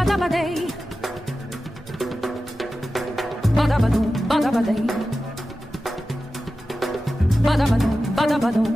Badabadei. Badabadum, badabadei. Badabadum, badabadum.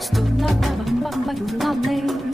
Stood na bam bam bam bam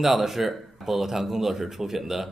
听到的是薄荷糖工作室出品的《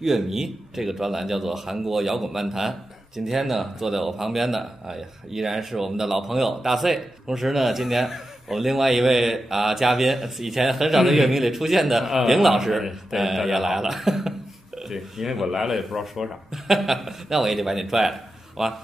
乐迷》这个专栏，叫做《韩国摇滚漫谈》。今天呢，坐在我旁边的啊，依然是我们的老朋友大 C。同时呢，今天我们另外一位啊嘉宾，以前很少在乐迷里出现的嗯林老师，对也来了。对，因为我来了也不知道说啥。那我也得把你拽来，好吧？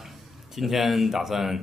今天打算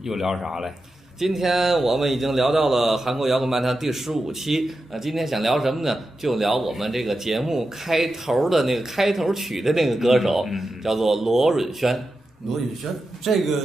又聊啥嘞？今天我们已经聊到了韩国摇滚漫谈第十五期，呃，今天想聊什么呢？就聊我们这个节目开头的那个开头曲的那个歌手，叫做罗允轩。罗允轩这个，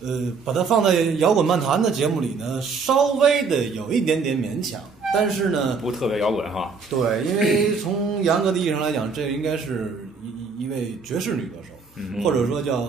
呃，把它放在摇滚漫谈的节目里呢，稍微的有一点点勉强，但是呢，不特别摇滚哈。对，因为从严格的意义上来讲，这应该是一一一位爵士女歌手，嗯或者说叫，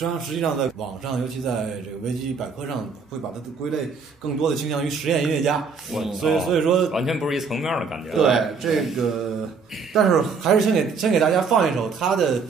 实际上实际上在网上，尤其在这个维基百科上，会把它归类更多的倾向于实验音乐家。我所以所以说，完全不是一层面的感觉。对这个，但是还是先给先给大家放一首他的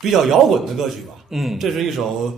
比较摇滚的歌曲吧。嗯，这是一首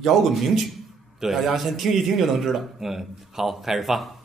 摇滚名曲，对大，家先听一听就能知道。嗯，好，开始放。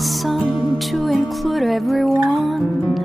Son, to include everyone.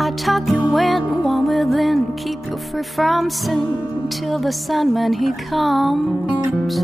I tuck you in, warm within, keep you free from sin till the sun when he comes.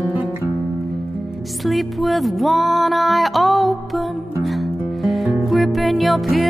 Sleep with one eye open, gripping your pillow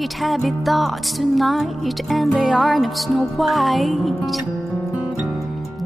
the light. Heavy thoughts tonight, and they are not snow white.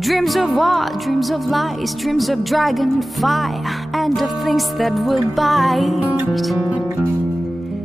Dreams of what? Dreams of lies, dreams of dragon fire, and of things that will bite.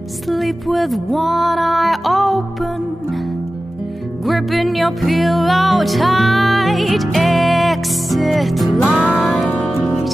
Sleep with one eye open, gripping your pillow tight. Exit light,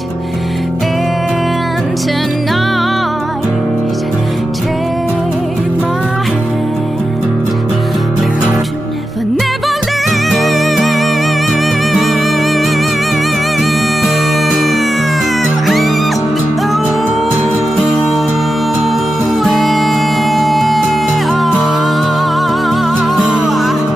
and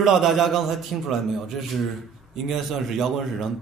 知道大家刚才听出来没有？这是应该算是摇滚史上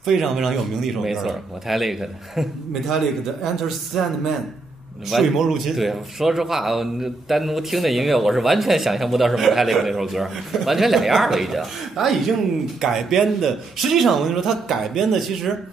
非常非常有名的一首歌没错。，Metallic 的。Metallic 的《Enter Sandman》完睡魔入侵。对，说实话，我单独听这音乐，我是完全想象不到是 Metallic 那首歌，完全两样了已经。他已经改编的，实际上我跟你说，他改编的其实，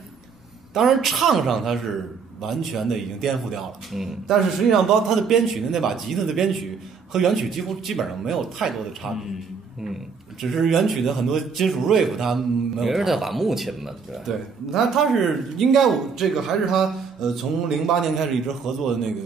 当然唱上他是完全的已经颠覆掉了，嗯，但是实际上包括他的编曲的那把吉他的编曲和原曲几乎基本上没有太多的差别，嗯，嗯，只是原曲的很多金属 riff 它没有别。也是他把木琴嘛，对吧？对，他他是应该我这个还是他呃从零八年开始一直合作的那个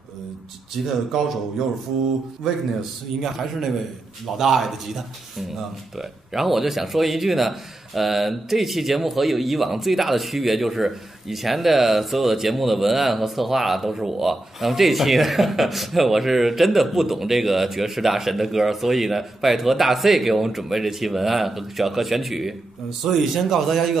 呃吉吉他高手尤尔夫 Weakness，应该还是那位老大爷的吉他，嗯啊对。然后我就想说一句呢，呃，这期节目和有以往最大的区别就是，以前的所有的节目的文案和策划都是我，那么这期呢，我是真的不懂这个爵士大神的歌，所以呢，拜托大 C 给我们准备这期文案和选和选曲。嗯，所以先告诉大家一个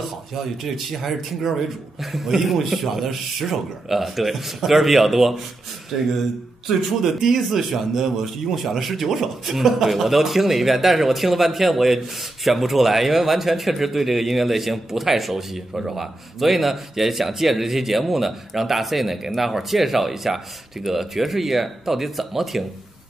好消息，这期还是听歌为主。我一共选了十首歌，呃，对，歌比较多，这个最初的第一次选的，我一共选了十九首。嗯，对我都听了一遍，但是我听了半天我也选不出来，因为完全确实对这个音乐类型不太熟悉，说实话。所以呢，也想借着这期节目呢，让大 C 呢给大伙儿介绍一下这个爵士乐到底怎么听。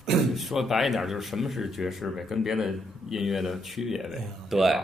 说白一点就是什么是爵士呗，跟别的音乐的区别呗。对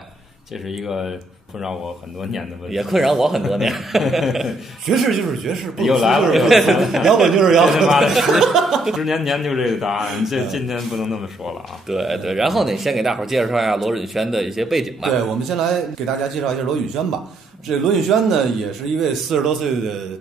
这是一个困扰我很多年的问题。也困扰我很多年。爵士就是爵士，不又来了 摇滚就是摇滚。的 十十年前就这个答案，这今天不能那么说了啊。对对，然后呢，先给大伙儿介绍一下罗允轩的一些背景吧。对，我们先来给大家介绍一下罗允轩吧。这罗允轩呢，也是一位四十多岁的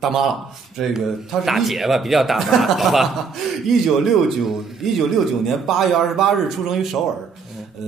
大妈了。这个她是大姐吧，比较大妈，好吧？一九六九一九六九年八月二十八日出生于首尔。呃，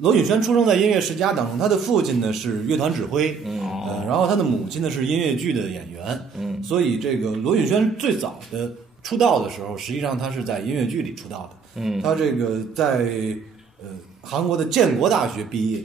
罗允轩出生在音乐世家当中，他的父亲呢是乐团指挥，嗯呃，然后他的母亲呢是音乐剧的演员，嗯，所以这个罗允轩最早的出道的时候，实际上他是在音乐剧里出道的。嗯他这个在呃韩国的建国大学毕业，呃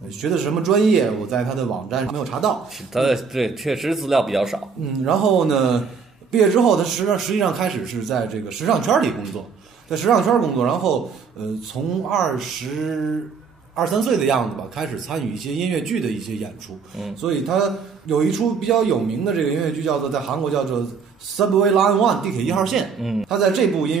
学的什么专业，我在他的网站上没有查到。他的对确实资料比较少。嗯，然后呢，毕业之后，他实际上实际上开始是在这个时尚圈里工作，在时尚圈工作，然后呃，从二十二三岁的样子吧，开始参与一些音乐剧的一些演出。嗯，所以他有一出比较有名的这个音乐剧，叫做在韩国叫做《Subway Line One》地铁一号线。嗯他在这部音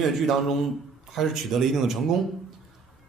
乐剧当中还是取得了一定的成功。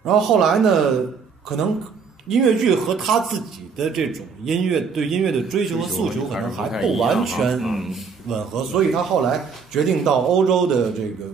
然后后来呢，可能音乐剧和他自己的这种音乐对音乐的追求和诉求，可能还不完全嗯，吻合，所以他后来决定到欧洲的这个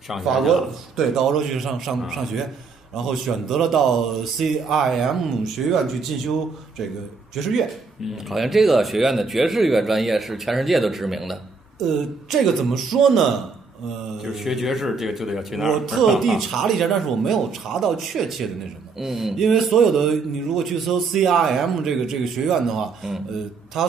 法国，对，到欧洲去上上啊上学，然后选择了到 CIM 学院去进修这个爵士乐。嗯，好像这个学院的爵士乐专业是全世界都知名的。呃，这个怎么说呢？呃，就是学爵士，这个就得要去那儿。我特地查了一下，但是我没有查到确切的那什么。嗯因为所有的你如果去搜 CRM 这个这个学院的话，嗯呃，它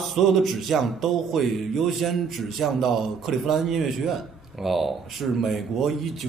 所有的指向都会优先指向到克利夫兰音乐学院。哦，是美国一九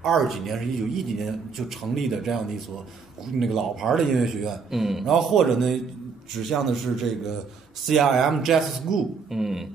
二几年，是一九一几年就成立的这样的一所那个老牌儿的音乐学院。嗯然后或者呢，指向的是这个 CRM Jazz School，嗯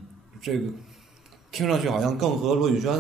这个听上去好像更和罗宇轩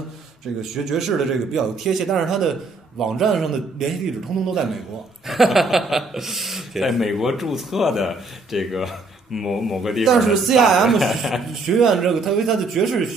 这个学爵士的这个比较有贴切，但是他的网站上的联系地址通通都在美国。在美国注册的这个某某个地方，但是 CIM 学学院这个，它因为他的爵士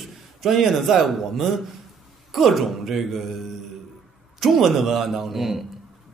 专业呢，在我们各种这个中文的文案当中嗯，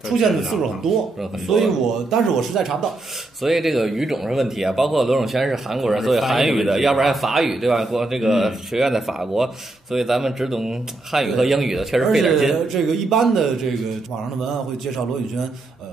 出现的次数很多所以我但是我实在查不到。所以这个语种是问题啊，包括罗永轩是韩国人，是所以韩语的，要不然法语对吧？国这个嗯学院在法国，所以咱们只懂汉语和英语的确实而费点劲。这个一般的这个网上的文案会介绍罗永轩，呃，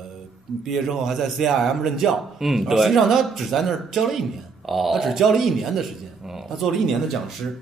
毕业之后还在 CIM 任教，嗯实际上他只在那儿教了一年，哦他只教了一年的时间，嗯他做了一年的讲师，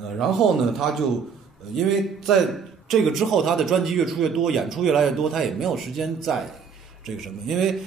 呃，然后呢，他就呃因为在这个之后，他的专辑越出越多，演出越来越多，他也没有时间在这个什么，因为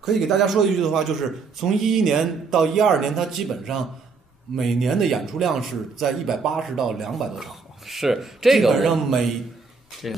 可以给大家说一句的话，就是从一一年到一二年，他基本上每年的演出量是在一百八十到两百多场，是这个基本上每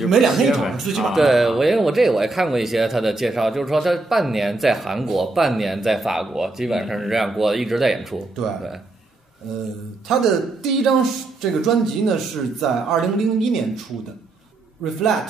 每两天一场最起码啊。对我，因为我这个我也看过一些他的介绍，就是说他半年在韩国，半年在法国，基本上是这样过，一直在演出。对。对，呃，他的第一张这个专辑呢是在二零零一年出的，《Reflect》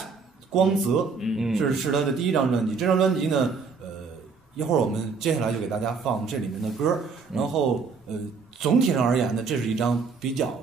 光泽，嗯是是他的第一张专辑。这张专辑呢，呃，一会儿我们接下来就给大家放这里面的歌。然后，呃，总体上而言呢，这是一张比较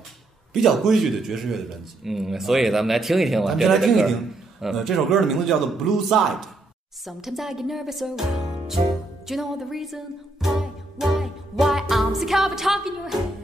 比较规矩的爵士乐的专辑。嗯，所以咱们来听一听吧，咱们先来听一。听。呃，这首歌的名字叫做《Blue Side》。Sometimes I get nervous around you. Do you know the reason why, why, why I'm sick of talking your head?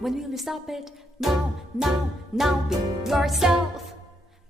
When will you stop it? Now, now, now be yourself.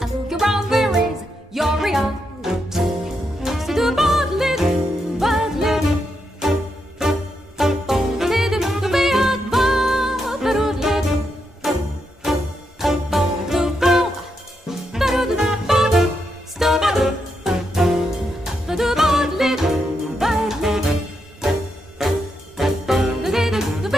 And look around, where is your reality?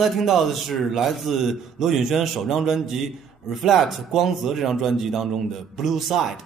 才听到的是来自罗允轩首张专辑《Reflect 光泽》这张专辑当中的《Blue Side》。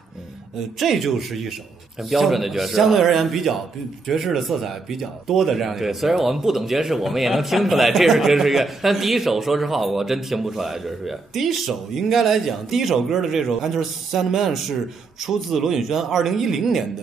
呃，这就是一首很标准的爵士啊相对而言比较比爵士的色彩比较多的这样一首对，虽然我们不懂爵士，我们也能听出来这是爵士乐，但第一首说实话，我真听不出来爵士乐。第一首应该来讲，第一首歌的这首《Enter Sandman》是出自罗允轩二零一零年的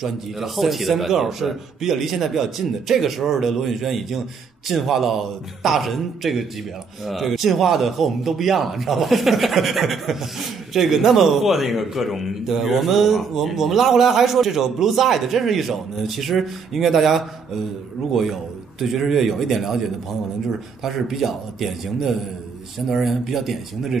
专辑，那后期的 Sam 专辑 Girl 是比较离现在比较近的。这个时候的罗允轩已经进化到大神这个级别了，嗯这个进化的和我们都不一样了，你知道吧？这个那么过那个各种对我们，我们我们拉回来还说这首《Blue Side》，这是一首呢，其实应该大家呃，如果有对爵士乐有一点了解的朋友呢，就是它是比较典型的，相对而言比较典型的这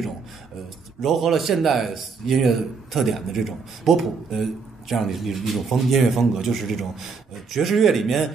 种呃，糅合了现代音乐特点的这种波普呃这样的一一种风音乐风格，就是这种呃爵士乐里面。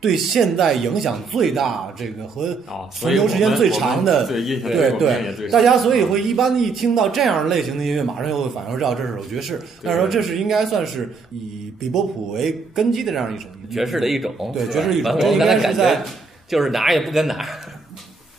对现代影响最大，这个和啊存留时间最长的，对对大家所以会一般一听到这样类型的音乐，马上就会反应知道这是首爵士。但是说这是应该算是以比波普为根基的这样一首爵士的一种，对爵士一种反正我这应该是刚才感觉在就是哪儿也不跟哪儿。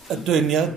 呃，对，你看那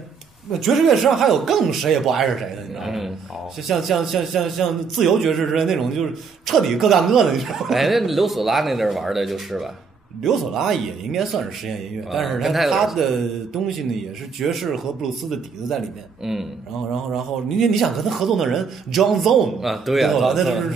爵士乐实际上还有更谁也不挨着谁的，你知道吗？嗯，好，像像像像像自由爵士之类那种，就是彻底各干各的，你知道吗？哎，那刘索拉那阵儿玩的就是吧？刘索拉也应该算是实验音乐，啊但是他他他的东西呢也是爵士和布鲁斯的底子在里面。嗯，然后，然后，然后，你你想跟他合作的人 John Zone 啊对呀刘索拉那都是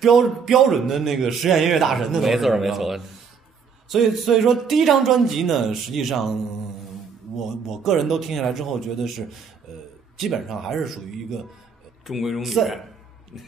标标准的那个实验音乐大神的，没错没。错。所以，所以说第一张专辑呢，实际上嗯我我个人都听下来之后，觉得是呃，基本上还是属于一个中规中矩，在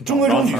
中规中矩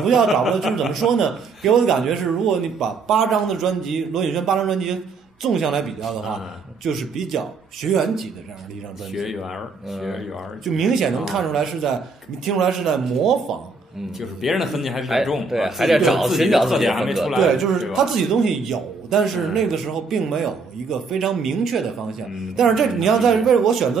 不要找不到，就是怎么说呢？给我的感觉是，如果你把八张的专辑，罗宇轩八张专辑纵向来比较的话，就是比较学员级的这样的一张专辑，学员儿，嗯学员儿，就明显能看出来是在，你听出来是在模仿。嗯，就是别人的痕迹还是还挺重，对啊还在找自己寻找自己的特点还没出来，对，就是他自己的东西有，但是那个时候并没有一个非常明确的方向。嗯。但是这你要在为我选择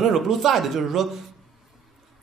那首《Blue Side》，就是说，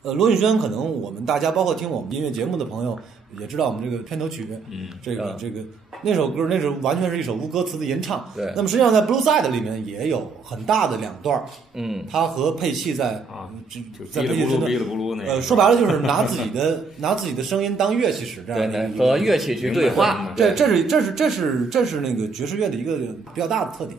呃，罗宇轩可能我们大家包括听我们音乐节目的朋友也知道我们这个片头曲，嗯，这个嗯。这个那首歌，那是完全是一首无歌词的吟唱。对那么实际上在《Blue Side》里面也有很大的两段儿，嗯，他和佩奇在啊这就在佩奇身哔哩咕噜。咕噜那个，呃，说白了就是拿自己的拿自己的声音当乐器使，这样的和乐器去对话，这对这是这是这是这是那个爵士乐的一个比较大的特点，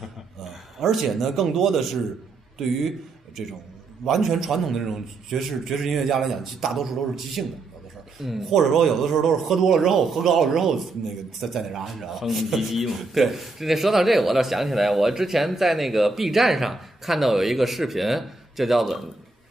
呃，而且呢，更多的是对于这种完全传统的这种爵士爵士音乐家来讲，其大多数都是即兴的，嗯，或者说有的时候都是喝多了之后，喝高了之后，那个再再那啥，你知道吗？哼唧唧嘛，对，这说到这个，我倒想起来，我之前在那个 B 站上看到有一个视频，就叫做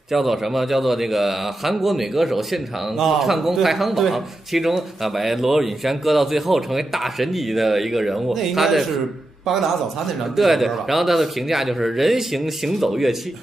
叫做什么？叫做这个韩国女歌手现场啊唱功排行榜，其中啊把罗允轩搁到最后，成为大神级的一个人物那应。是巴格达早餐那张对对，？然后他的评价就是人形行走乐器。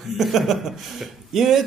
因为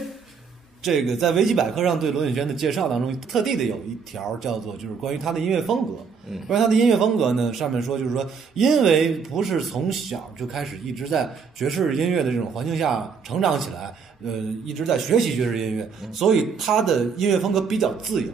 这个在维基百科上对罗永轩的介绍当中，特地的有一条叫做就是关于他的音乐风格。嗯关于他的音乐风格呢，上面说就是说，因为不是从小就开始一直在爵士音乐的这种环境下成长起来，呃，一直在学习爵士音乐，所以他的音乐风格比较自由。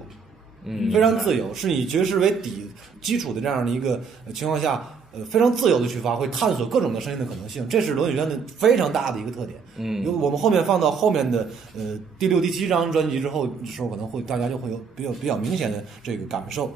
嗯非常自由，是以爵士为底基础的这样的一个呃情况下，呃，非常自由的去发挥，探索各种的声音的可能性，这是罗允轩的非常大的一个特点。嗯有我们后面放到后面的呃第六、第七张专辑之后的时候，可能会大家就会有比较比较明显的这个感受。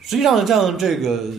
实际上，像这个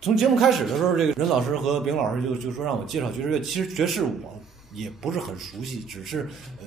从节目开始的时候，这个任老师和丙老师就就说让我介绍爵士乐，其实爵士我也不是很熟悉，只是呃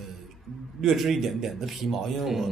略知一点点的皮毛，因为我。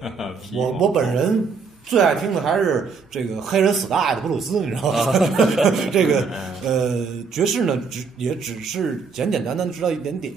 我我本人最爱听的还是这个黑人死大爷的布鲁斯，你知道吗？这个 呃爵士呢，只也只是简简单单的知道一点点。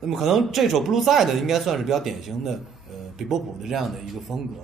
那么可能这首《Blue Side》应该算是比较典型的呃比波普的这样的一个风格，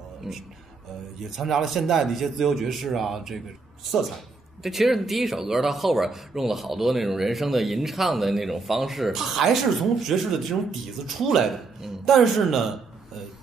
呃也掺杂了现代的一些自由爵士啊这个色彩。这其实第一首歌，它后边用了好多那种人声的吟唱的那种方式。它还是从爵士的这种底子出来的，嗯，但是呢，呃，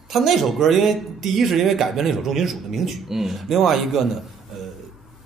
他那首歌因为第一是因为改编了一首重金属的名曲，嗯，另外一个呢，呃，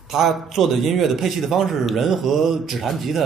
他做的音乐的配器的方式，人和指弹吉他，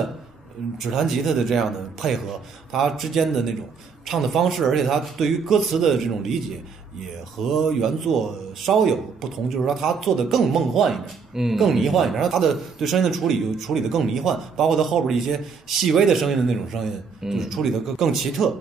嗯，指弹吉他的这样的配合，他之间的那种唱的方式，而且他对于歌词的这种理解，也和原作稍有不同，就是说他做的更梦幻一点，嗯更迷幻一点，然后他的对声音的处理就处理的更迷幻，包括他后边的一些细微的声音的那种声音，就是处理的更更奇特。呃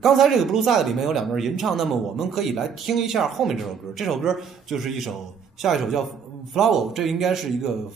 刚才这个 Blue Side 里面有两段吟唱，那么我们可以来听一下后面这首歌。这首歌就是一首，下一首叫 Flower，这应该是一个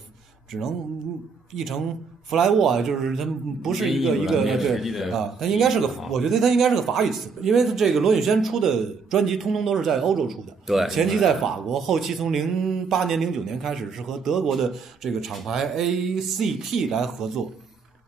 只能译成 Flywo，就是它不是一个一个对啊，它应该是个啊，我觉得它应该是个法语词，因为这个罗宇轩出的专辑通通都是在欧洲出的，对前期在法国，后期从零八年、零九年开始是和德国的这个厂牌 ACT 来合作。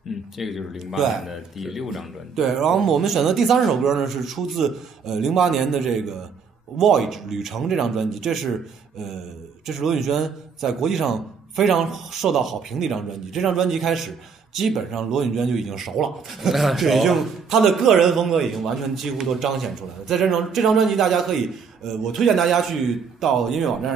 嗯，这个就是零八年的第六张专辑。对，然后我们选择第三首歌呢，是出自呃零八年的这个《Voyage 旅程》这张专辑，这是呃这是罗宇轩在国际上非常受到好评的一张专辑。这张专辑开始，基本上罗允轩就已经熟了 这已经他的个人风格已经完全几乎都彰显出来了。在这张这张专辑，大家可以呃，我推荐大家去到音乐网站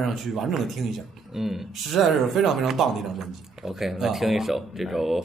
上去完整的听一下，嗯实在是非常非常棒的一张专辑。，OK，来听一首这首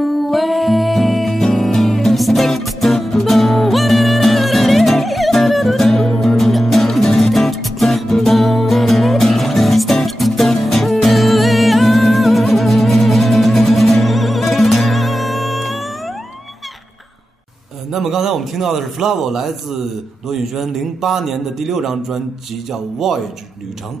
们听到的是 Flavo 来自罗宇轩零八年的第六张专辑叫《Voyage》旅程。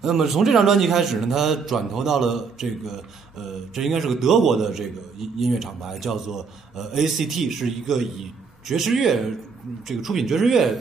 那么从这张专辑开始呢，他转投到了这个呃，这应该是个德国的这个音音乐厂牌，叫做呃 ACT，是一个以爵士乐嗯这个出品爵士乐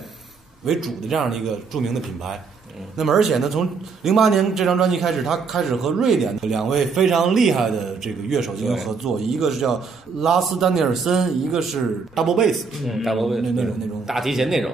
为主的这样的一个著名的品牌。那么，而且呢，从零八年这张专辑开始，他开始和瑞典的两位非常厉害的这个乐手进行合作，一个是叫拉斯丹尼尔森，一个是 double bass，嗯，大波那那种那种。大提琴那种，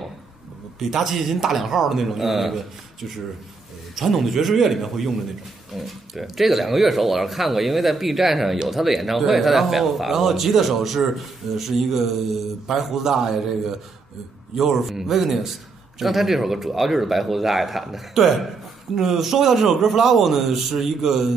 比大提琴大两号的那种，嗯。那个就是呃传统的爵士乐里面会用的那种。嗯，对，这个两个乐手我是看过，因为在 B 站上有他的演唱会，他在然后然后吉他手是呃是一个白胡子大爷，这个呃尤尔嗯维格尼斯。刚才这首歌主要就是白胡子大爷弹的，对，呃，说回到这首歌《Flavo》呢，是一个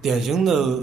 典型的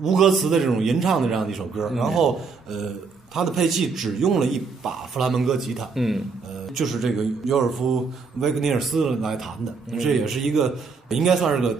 无歌词的这种吟唱的这样的一首歌。嗯然后，呃，他的配器只用了一把弗拉门戈吉他，嗯，呃，就是这个尤尔夫·维格尼尔斯来弹的。嗯这也是一个应该算是个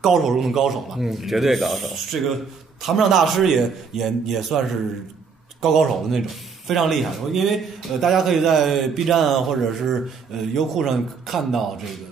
高手中的高手了。嗯，绝对高手，这个谈不上大师也，也也算是高高手的那种，非常厉害。因为呃，大家可以在 B 站啊，或者是呃优酷上看到这个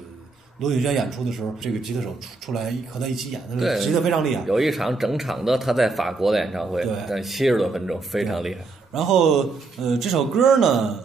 罗宇轩演出的时候，这个吉他手出出来和他一起演，的对是吉他非常厉害。有一场整场的他在法国的演唱会对，但七十多分钟，非常厉害。然后呃，这首歌呢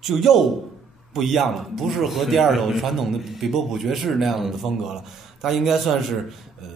就又不一样了，不是和第二首传统的 比波普爵士那样的风格了，它应该算是呃。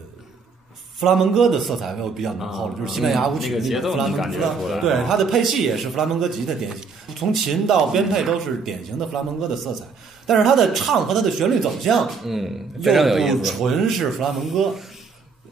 弗拉门戈的色彩又比较浓厚了，啊就是西班牙舞曲那个节奏弗拉门能感觉对它的配器也是弗拉门戈吉他典型，从琴到编配都是典型的弗拉门戈的色彩，但是它的唱和它的旋律走向嗯，非常有意不思。纯是弗拉门戈，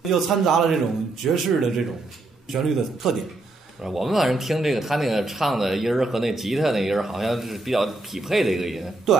又掺杂了这种爵士的这种旋律的特点。我们反正听这个他那个唱的音儿和那吉他那音儿，好像是比较匹配的一个音。对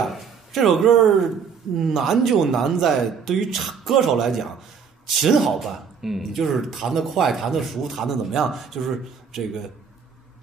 这首歌儿难就难在对于唱歌手来讲，琴好办，嗯你就是弹得快、弹得熟、弹得怎么样，就是这个。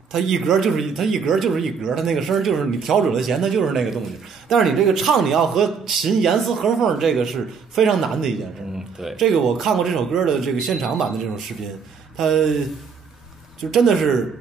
它一格就是一，它一格就是一格，它那个声儿就是你调准了弦，它就是那个动静。但是你这个唱，你要和琴严丝合缝，这个是非常难的一件事。嗯，对，这个我看过这首歌的这个现场版的这种视频，它就真的是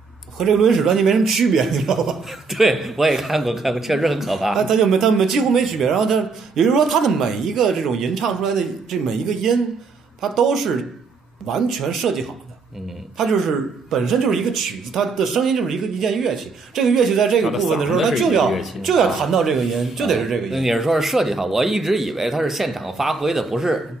和这个录音室专辑没什么区别，你知道吧？对我也看过，看过，确实很可怕它。它就没它没几乎没区别。然后它也就是说，它的每一个这种吟唱出来的这每一个音，它都是完全设计好的。嗯，它就是本身就是一个曲子，它的声音就是一个一件乐器。这个乐器在这个部分的时候，它就要就要弹到这个音，就得是这个音。你是说是设计好？我一直以为它是现场发挥的，不是。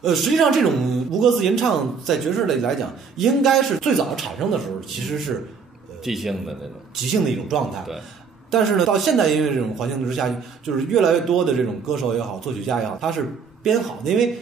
呃，实际上这种无歌词吟唱在爵士类来讲，应该是最早产生的时候，其实是即兴的那种。即兴的一种状态。对，但是呢，到现代音乐这种环境之下，就是越来越多的这种歌手也好，作曲家也好，他是编好的，因为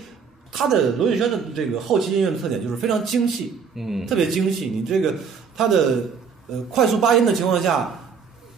他的罗宇轩的这个后期音乐的特点就是非常精细，嗯，特别精细。你这个他的呃快速八音的情况下，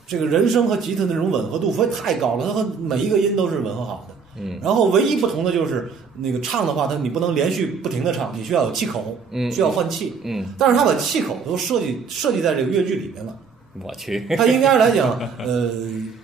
这个人声和吉他那种吻合度非太高了，它和每一个音都是吻合好的。嗯，然后唯一不同的就是那个唱的话，它你不能连续不停的唱，你需要有气口，嗯需要换气。嗯，但是他把气口都设计设计在这个乐句里面了。我去，他应该来讲，呃，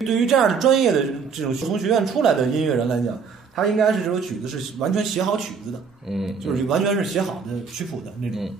对于这样的专业的这种从学院出来的音乐人来讲，他应该是这首曲子是完全写好曲子的，嗯，就是完全是写好的曲谱的那种，嗯。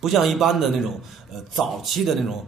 不像一般的那种呃早期的那种。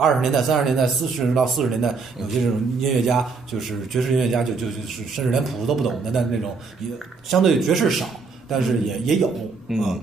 二十年代、三十年代、四十到四十年代，有些这种音乐家，就是爵士音乐家，就就就是甚至连谱子都不懂的，但那种也相对爵士少，但是也也有，嗯嗯，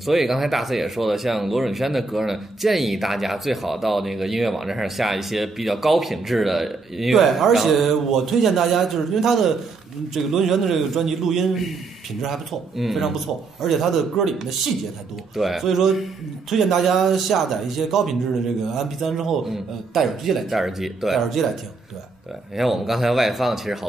所以刚才大四也说了，像罗永轩的歌呢，建议大家最好到那个音乐网站上下一些比较高品质的音乐。对，而且我推荐大家，就是因为他的嗯这个罗文轩的这个专辑录音品质还不错，嗯非常不错，而且他的歌里面的细节太多，对所以说嗯推荐大家下载一些高品质的这个 MP 3之后，嗯呃，戴耳机来听，戴耳机，对戴耳机来听，对，对。你看我们刚才外放，其实好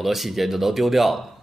多细节就都丢掉了，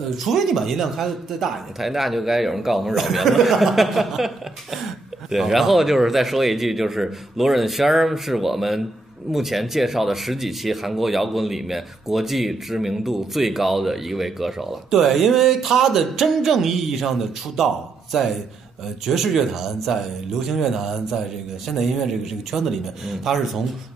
呃，除非你把音量开的再大一点。太大就该有人告我们扰民了。对，然后就是再说一句，就是罗忍轩儿是我们目前介绍的十几期韩国摇滚里面国际知名度最高的一位歌手了。对，因为他的真正意义上的出道，在呃爵士乐坛、在流行乐坛、在这个现代音乐这个这个圈子里面，他是从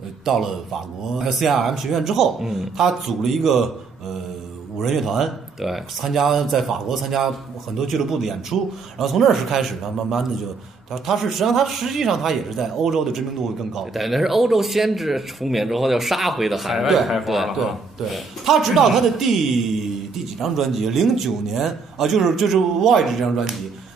呃到了法国 CRM 学院之后，嗯，他组了一个呃五人乐团，对，参加在法国参加很多俱乐部的演出，然后从那儿是开始，呢慢慢的就他他是实际上他实际上他也是在欧洲的知名度会更高。对，那是欧洲先知出名之后就杀回的韩海国。外开发了对。啊对，他直到他的第第几张专辑？零九年啊，就是就是《Voyage》这张专辑，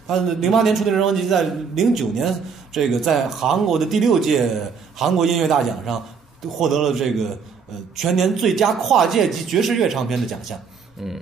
他零八年出的这张专辑，在零九年这个在韩国的第六届韩国音乐大奖上获得了这个呃全年最佳跨界及爵士乐唱片的奖项。嗯，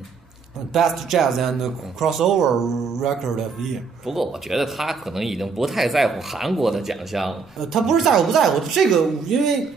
，Best Jazz and Crossover Record of the Year。不过我觉得他可能已经不太在乎韩国的奖项了。呃，他不是在乎不在乎这个，因为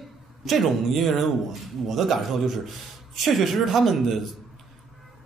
这种音乐人我，我的感受就是，确确实实他们的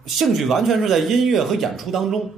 兴趣完全是在音乐和演出当中。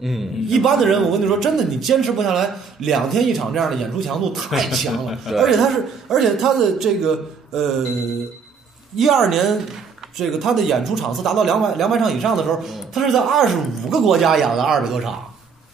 嗯，一般的人，我跟你说，真的，你坚持不下来两天一场这样的演出强度太强了，而且他是，而且他的这个呃，一二年。这个他的演出场次达到两百两百场以上的时候，他是在二十五个国家演了二百多场。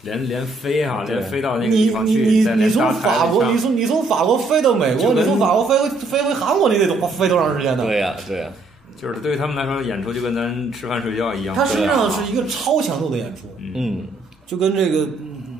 连连飞啊，连飞到那个你地方去，你你再你从法国，你从你从法国飞到美国，你从法国飞回飞回韩国，你得多飞多长时间呢？对呀、对呀、就是对于他们来说，演出就跟咱吃饭睡觉一样。它实际上是一个超强度的演出，嗯，就跟这个嗯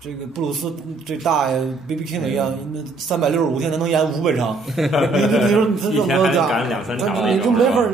这个布鲁斯这大爷 B B King 一样，那三百六十五天他能演五百场，你你你说你这一天还能么多家赶两三场你就没法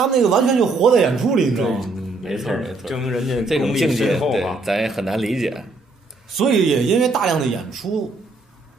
他们那个完全就活在演出里，你知道吗？嗯没错没错证明人家这种境界对。咱也很难理解。所以也因为大量的演出，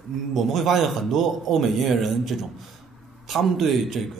嗯，我们会发现很多欧美音乐人这种，他们对这个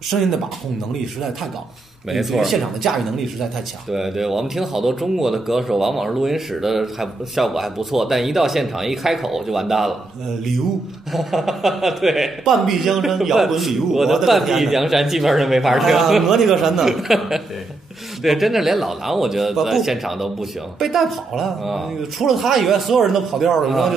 声音的把控能力实在太高，没错现场的驾驭能力实在太强。对对，我们听好多中国的歌手，往往是录音室的还效果还不错，但一到现场一开口就完蛋了。呃，礼物，对，半壁江山摇滚礼物，我的的半壁江山基本上就没法听。我的个神呐，对，对，真的连老狼，我觉得在现场都不行。被带跑了。啊那个除了他以外，所有人都跑调了，然后就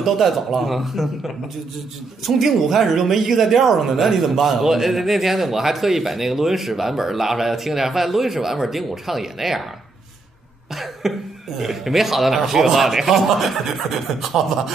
都带走了。啊就就就从丁武开始就没一个在调上的，那你怎么办啊？我那那天呢，我还特意把那个录音室版本拉出来要听听，发现录音室版本丁武唱的也那样，也没好到哪儿去吧？好吧，好吧，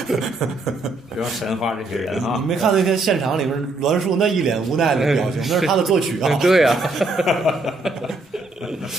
不要神话这些人啊你！没看那天现场里面栾树那一脸无奈的表情，那是他的作曲啊。对呀、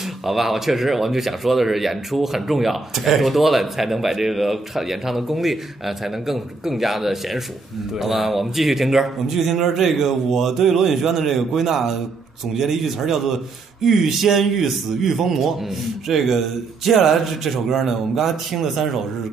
好吧，我确实，我们就想说的是，演出很重要，演出多了才能把这个唱演唱的功力，呃，才能更更加的娴熟，对好吧？我们继续听歌。我们继续听歌，这个我对罗锦轩的这个归纳总结了一句词儿，叫做“欲仙欲死欲疯魔”。嗯，这个接下来这这首歌呢，我们刚才听的三首是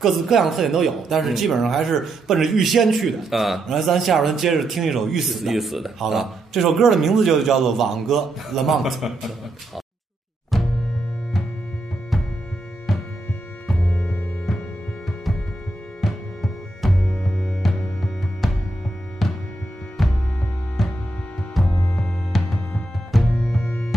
各自各样的特点都有，但是基本上还是奔着预先去的。嗯，然后咱下边咱接着听一首欲死的，欲死的，好吧？啊这首歌的名字就叫做《网歌 Lament》。I'm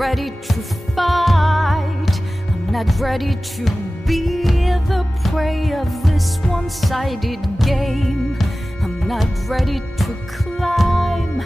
ready to fight. I'm not ready to be the prey of this one sided game. I'm not ready to climb.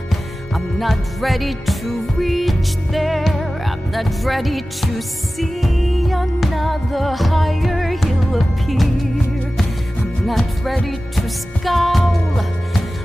I'm not ready to reach there. I'm not ready to see another higher hill appear. I'm not ready to scowl.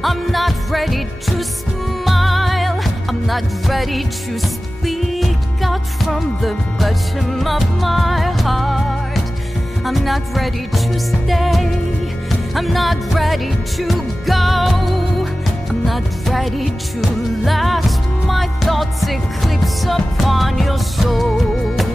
I'm not ready to smile. I'm not ready to speak from the bottom of my heart. I'm not ready to stay. I'm not ready to go. I'm not ready to last. My thoughts eclipse upon your soul.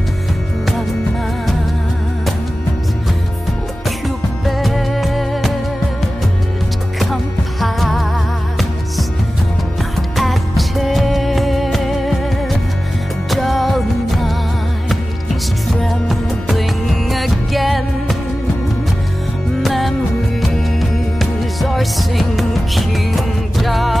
屏障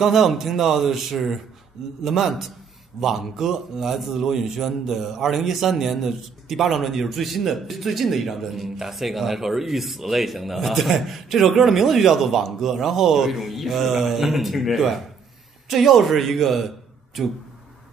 刚才我们听到的是《Lament》挽歌，来自罗允轩的二零一三年的第八张专辑，就是最新的最近的一张专辑。嗯，大 C 刚才说是欲死类型的啊，对，这首歌的名字就叫做《挽歌》，然后有一种仪式呃感，听这个。对，这又是一个就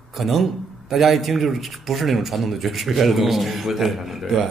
可能大家一听就是不是那种传统的爵士乐的东西，不太传统，对对。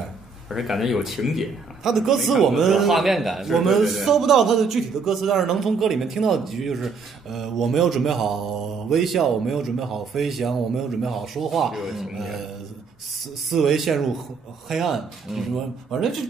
而且感觉有情节啊。他的歌词我们画面感我们搜不到他的具体的歌词，但是能从歌里面听到几句，就是呃，我没有准备好微笑，我没有准备好飞翔，我没有准备好说话呃，思思维陷入黑黑暗，什么，反正就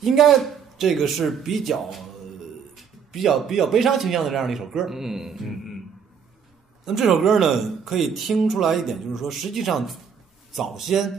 应该这个是比较呃比较比较悲伤倾向的这样的一首歌。嗯嗯嗯，那么这首歌呢，可以听出来一点，就是说，实际上早先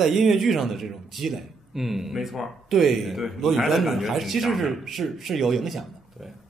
在音乐剧上的这种积累，嗯，没错，对对罗宇轩你还其实是是是有影响的。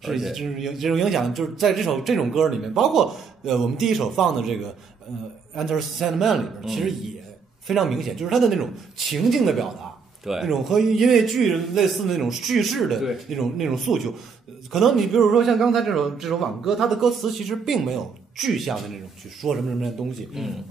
对，是就是有这种影响，就是在这首这种歌里面，包括呃我们第一首放的这个呃《Enter Sandman》里边，其实也非常明显，就是他的那种情境的表达，对。那，种和音乐剧类似的那种叙事的对那种那种诉求，呃可能你比如说像刚才这首这首挽歌，它的歌词其实并没有具象的那种去说什么什么的东西，嗯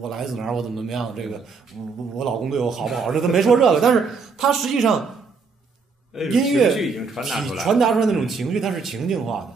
我来自哪儿，我怎么怎么样，这个我我我老公对我好不好，这他没说这个，但是他实际上音乐情绪已经传达出来，传达出来那种情绪，它是情境化的。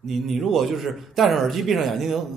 你你如果就是戴上耳机，闭上眼睛，呃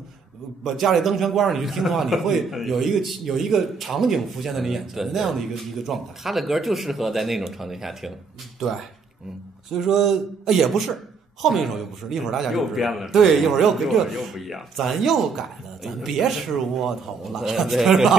把家里灯全关上，你去听的话，你会 有一个有一个场景浮现在你眼前那样的一个一个状态。他的歌就适合在那种场景下听。对，嗯，所以说呃也不是，后面一首就不是，一会儿大家又变了，对，一会儿又又又又不一样。咱又改了，咱别吃窝头了，对 是吧？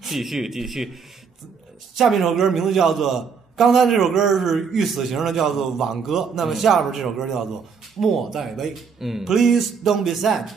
继续继续，下面一首歌名字叫做，刚才这首歌是遇死型的，叫做《挽歌》，那么下边这首歌叫做《莫再悲》。嗯 Please don't be sad。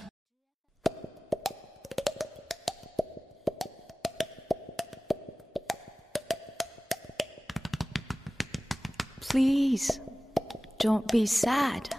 Please don't be sad.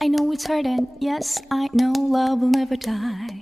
I know it's hurting. Yes, I know love will never die.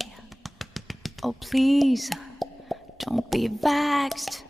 Oh, please don't be vexed.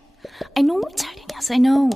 I know it's hurting. Yes, I know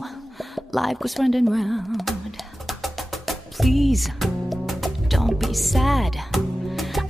life goes round and round. Please don't be sad.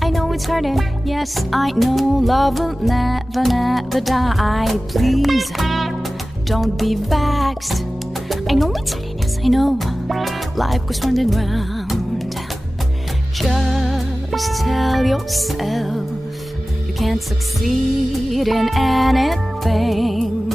I know it's hurting. Yes, I know love will never, never die. Please don't be vexed. I know it's. Yes, I know life goes round and round. Just tell yourself you can't succeed in anything.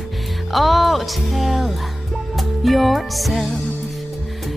Oh, tell yourself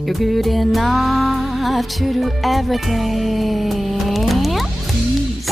you're good enough to do everything. Please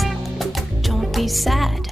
don't be sad.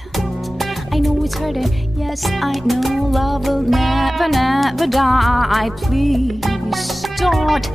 Hurting. Yes, I know love will never, never die. Please don't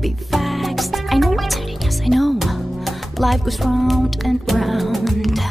be vexed. I know it's hurting. Yes, I know life goes round and round.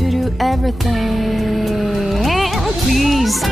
To do everything. Please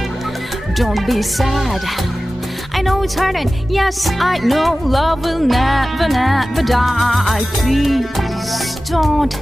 don't be sad. I know it's hurting. Yes, I know love will never, never die. Please don't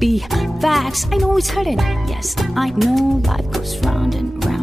be vexed. I know it's hurting. Yes, I know life goes round and round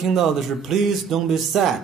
听到的是《Please Don't Be Sad》，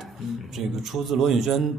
这个出自罗允轩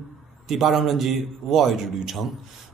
第八张专辑《Voyage 旅程》。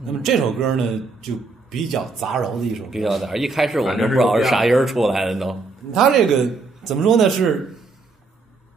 那么这首歌呢，就比较杂糅的一首歌。比较杂。一开始我就不知道是啥音儿出来的都。他这个怎么说呢？是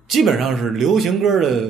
基本上是流行歌的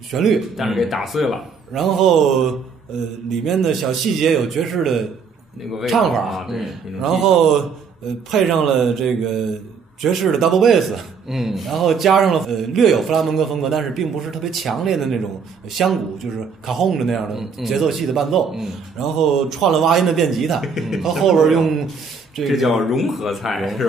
旋律，但是给打碎了然后呃里面的小细节有爵士的，那个唱法啊，对，然后呃配上了这个爵士的 double bass，嗯，然后加上了呃略有弗拉门戈风格，但是并不是特别强烈的那种香鼓，就是卡轰的那样的节奏系的伴奏，嗯。然后串了挖音的电吉他，和后边用这个这叫融合菜是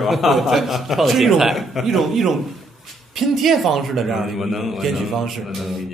吧？是一种。一种一种拼贴方式的这样的一个能编曲方式。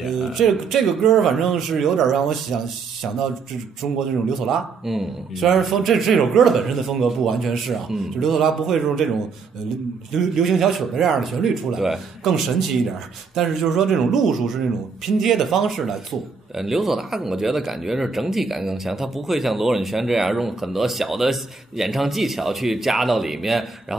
呃，这这个歌反正是有点让我想想到这中国的这种刘索拉，嗯，虽然风这这首歌的本身的风格不完全是啊，嗯。就刘索拉不会用这种呃流流流行小曲儿的这样的旋律出来，对，更神奇一点儿。但是就是说这种路数是那种拼贴的方式来做，呃，刘索达我觉得感觉是整体感更强，他不会像罗允轩这样用很多小的演唱技巧去加到里面，然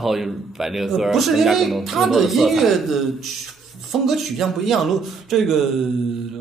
后就把这个歌呃、不是因为他的音。乐的曲风格取向不一样，刘这个、呃、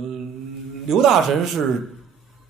刘大神是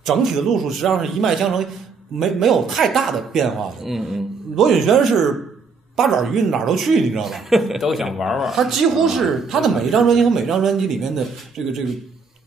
整体的路数实际上是一脉相承，没没有太大的变化的。嗯嗯，罗允轩是八爪鱼哪儿都去，你知道吧？都想玩玩。他几乎是他的每一张专辑和每一张专辑里面的这个这个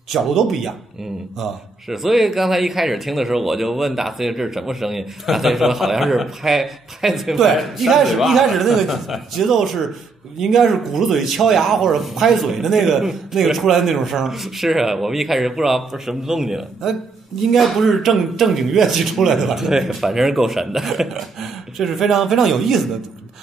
角度都不一样嗯，啊。是，所以刚才一开始听的时候，我就问大 C 这是什么声音？大 C 说好像是拍拍嘴巴。对，一开始一开始的那个节奏是应该是鼓着嘴敲牙或者拍嘴的那个那个出来的那种声儿，是啊，我们一开始不知道不是什么动静。那应该不是正正经乐器出来的吧？对，反正是够神的。这是非常非常有意思的。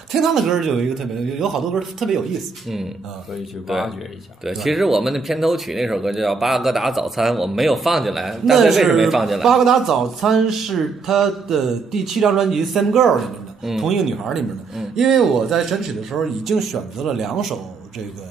听他的歌就有一个特别有有好多歌特别有意思嗯，啊。可以去挖掘一下。对，其实我们的片头曲那首歌就叫《巴格达早餐》，我们没有放进来，大那家为什么没放进来？巴格达早餐是他的第七张专辑《Same Girl》里面的，嗯同一个女孩里面的。嗯因为我在选曲的时候已经选择了两首这个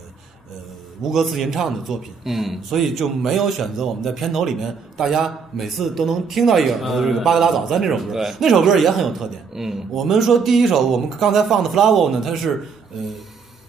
呃无歌自行唱的作品，嗯。所以就没有选择我们在片头里面大家每次都能听到一耳朵的这个《巴格达早餐》这首歌。对。那首歌也很有特点。嗯。我们说第一首，我们刚才放的《Flower》呢，它是呃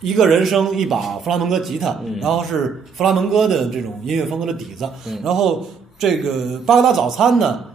一个人声一把弗拉门戈吉他，嗯。然后是弗拉门戈的这种音乐风格的底子，嗯。然后这个巴格达早餐呢，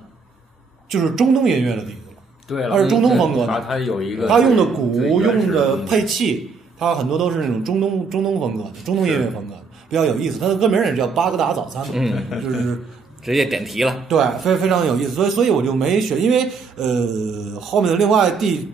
就是中东音乐的底子了。对了，它是中东风格它的，它有一个它用的鼓、用的配器，它很多都是那种中东中东风格的，中东音乐风格的，比较有意思。它的歌名也叫巴格达早餐嘛，嗯就是 直接点题了。对，非非常有意思，所以所以我就没选，因为呃后面的另外第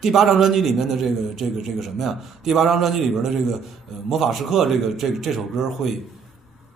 第八张专辑里面的这个这个这个什么呀？第八张专辑里边的这个呃魔法时刻这个这个这首歌会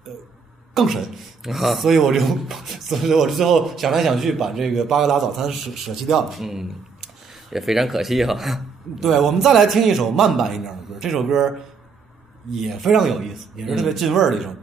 呃更神，所以我就，所以我就最后想来想去，把这个巴格达早餐舍舍弃掉了。嗯，也非常可惜哈。对，我们再来听一首慢版一点的歌，这首歌也非常有意思，也是特别进味儿的一首歌，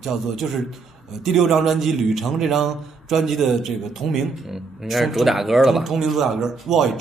叫做就是呃第六张专辑《旅程》这张专辑的这个同名，嗯，应该是主打歌了吧？同名主打歌《Voyage》。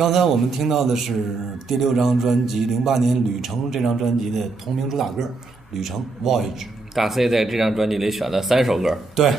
刚才我们听到的是第六张专辑《零八年旅程》这张专辑的同名主打歌《旅程 Voyage》。大 C 在这张专辑里选了三首歌，对，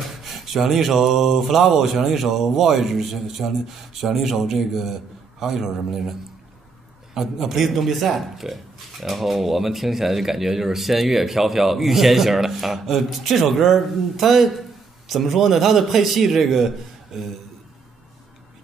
选了一首《Flower》，选了一首《Voyage》，选选了选了一首这个，还有一首什么来着？啊啊，Please Don't Be Sad。对，然后我们听起来就感觉就是仙乐飘飘，御仙型的 啊。呃，这首歌嗯它怎么说呢？它的配器这个呃，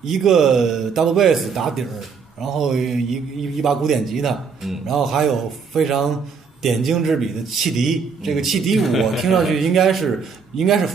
一个 double bass 打底儿，然后一一一把古典吉他，嗯然后还有非常点睛之笔的汽笛。这个汽笛我听上去应该是应该是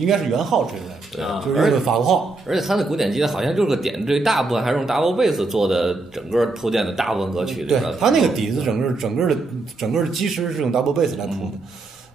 应该是元号吹的，对啊就是那个法国号。而且他的古典吉他好像就是个点缀，大部分还是用 double bass 做的整个铺垫的大部分歌曲对。他那个底子，整个整个的整个的基石是用 double bass 来铺的，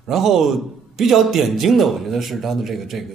然后比较点睛的，我觉得是他的这个这个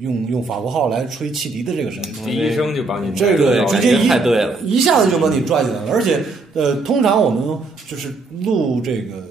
用用法国号来吹汽笛的这个声音。第一声就把你这对个直接一太对了一下子就把你拽进来了。而且，呃，通常我们就是录这个，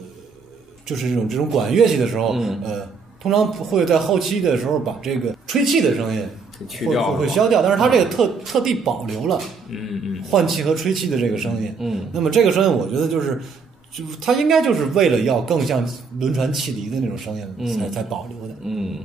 就是这种这种管乐器的时候，嗯呃，通常会在后期的时候把这个吹气的声音会去掉会会消掉，但是它这个特特地保留了嗯嗯换气和吹气的这个声音。嗯，那么这个声音，我觉得就是。就是它应该就是为了要更像轮船汽笛的那种声音嗯才才保留的。嗯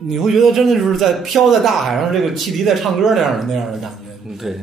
你会觉得真的就是在飘在大海上，这个汽笛在唱歌那样的那样的感觉。嗯，对，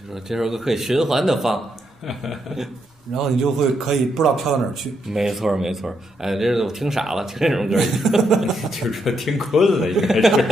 就说这首歌可以循环的放。然后你就会可以不知道飘到哪儿去。没错没错，哎，这是我听傻了，听这种歌。就是说听困了，应该是。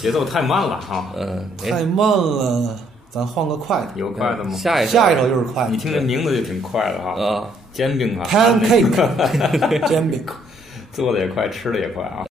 节奏太慢了哈，嗯，哎太慢了，咱换个快的。有快的吗？下一首下一首就是快的，你听这名字就挺快的哈，啊，煎饼啊，pancake 煎饼。做的也快，吃的也快啊。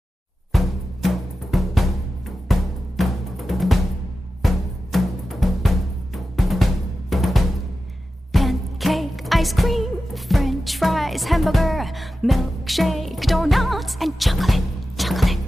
Pancake, ice cream, french fries, hamburger, milkshake, donuts, and chocolate, chocolate.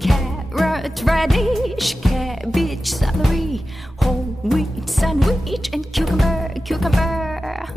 Carrot, radish, cabbage, celery, whole wheat sandwich, and cucumber, cucumber.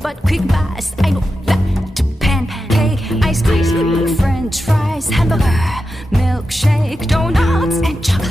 But quick and fast. I know that. Pancake, ice cream, french fries, hamburger, milkshake, donuts, and chocolate.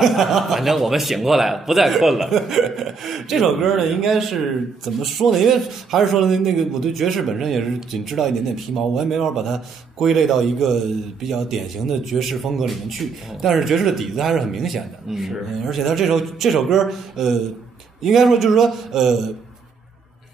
反正我们醒过来了，不再困了。这首歌呢，应该是怎么说呢？因为还是说那那个，我对爵士本身也是仅知道一点点皮毛，我也没法把它归类到一个比较典型的爵士风格里面去。但是爵士的底子还是很明显的，嗯是嗯，而且他这首这首歌，呃，应该说就是说，呃，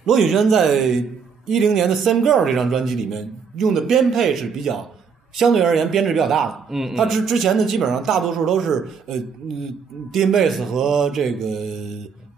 罗宇轩在一零年的《Same Girl》这张专辑里面用的编配是比较相对而言编制比较大的。嗯嗯他之之前的基本上大多数都是呃嗯低音贝斯和这个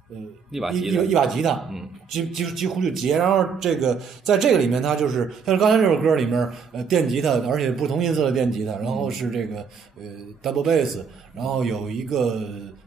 呃一把吉他一一把吉他，嗯，几几几乎就结。然后这个在这个里面，他就是像刚才这首歌里面，呃，电吉他，而且不同音色的电吉他，然后是这个呃 double bass，然后有一个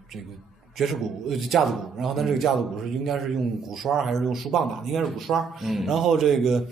这个爵士鼓呃架子鼓，然后它这个架子鼓是应该是用鼓刷还是用竖棒打的？应该是鼓刷。嗯然后这个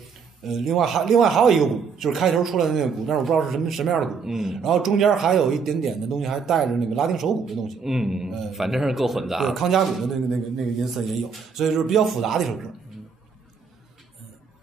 呃，另外还另外还有一个鼓，就是开头出来的那个鼓，但是我不知道是什么什么样的鼓。嗯然后中间还有一点点的东西，还带着那个拉丁手鼓的东西。嗯，嗯反正是够混杂对，康佳鼓的那个那个那个音色也有，所以就是比较复杂的一首歌。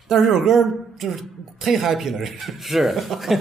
嗯，但是这首歌就是忒 happy 了，这是是，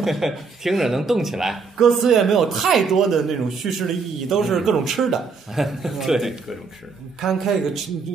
听着能动起来。歌词也没有太多的那种叙事的意义，都是各种吃的 对，各种吃。，pancake、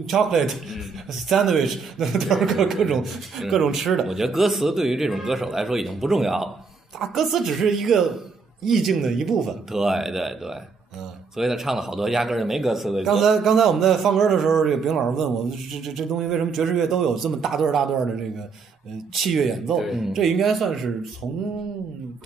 chocolate、sandwich，那都是各各种各种吃的。我觉得歌词对于这种歌手来说已经不重要了。啊，歌词只是一个意境的一部分。对对对，嗯，所以他唱了好多压根儿就没歌词的。刚才刚才我们在放歌的时候，这个丙老师问我，这这这东西为什么爵士乐都有这么大段大段的这个呃器乐演奏？嗯这应该算是从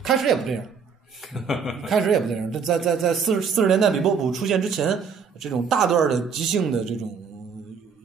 开始也不这样，开始也不这样。这在在在四十四十年代比波普出现之前，这种大段的即兴的这种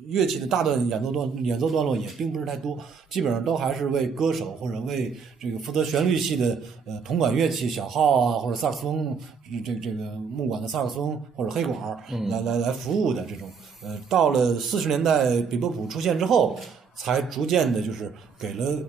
乐器的大段演奏段演奏段落也并不是太多，基本上都还是为歌手或者为这个负责旋律系的呃铜管乐器小号啊或者萨克斯风这个这个木管的萨克斯风或者黑管儿来来来服务的这种。呃，到了四十年代比波普出现之后，才逐渐的就是给了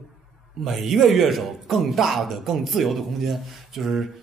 每一位乐手更大的、更自由的空间，就是。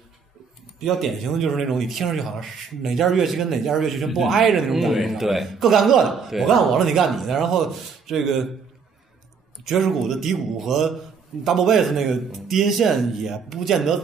比较典型的就是那种你听上去好像是哪件乐器跟哪件乐器全不挨着那种感觉，嗯对各干各的，我干我的，你干你的。然后这个爵士鼓的底鼓和 double bass 那个低音线也不见得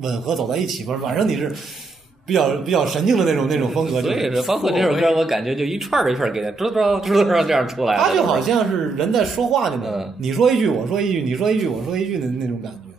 吻合走在一起吧，反正你是比较比较神经的那种那种风格，就所以是是包括这首歌，我感觉就一串儿一串儿给它啵啵啵啵这样出来了。它就好像是人在说话那种，嗯你说一句我说一句，你说一句我说一句的那种感觉。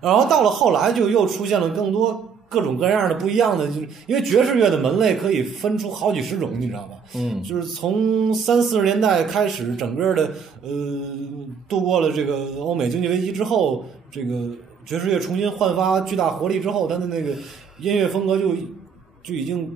对，然后到了后来就又出现了更多各种各样的不一样的，就是因为爵士乐的门类可以分出好几十种，你知道吧？嗯就是从三四十年代开始，整个的呃度过了这个欧美经济危机之后，这个爵士乐重新焕发巨大活力之后，它的那个音乐风格就就已经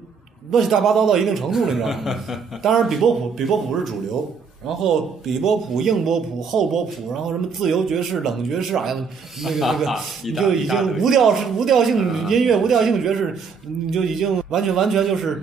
乱七八糟到一定程度了，你知道吗？当然，比波普比波普是主流。然后比波普、硬波普、后波普，然后什么自由爵士、冷爵士，哎呀，那个那个，你就已经无调式无调性音乐、无调性爵士，你就已经完全完全就是，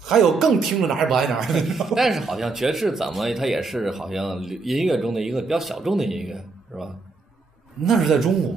还有更听着哪儿也不挨哪儿。但是好像爵士怎么它也是好像音乐中的一个比较小众的音乐，是吧？那是在中国。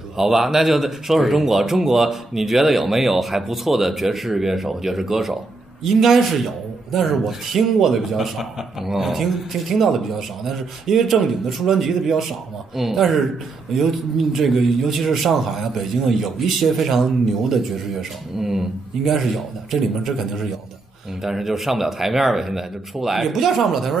好吧，那就说说中国。中国，你觉得有没有还不错的爵士乐手、爵士歌手？应该是有，但是我听过的比较少，哦听听听到的比较少。但是因为正经的出专辑的比较少嘛，嗯但是尤这个尤其是上海啊、北京啊，有一些非常牛的爵士乐手，嗯应该是有的。这里面这肯定是有的，嗯，但是就上不了台面儿呗，现在就出不来也。不叫上不了台面。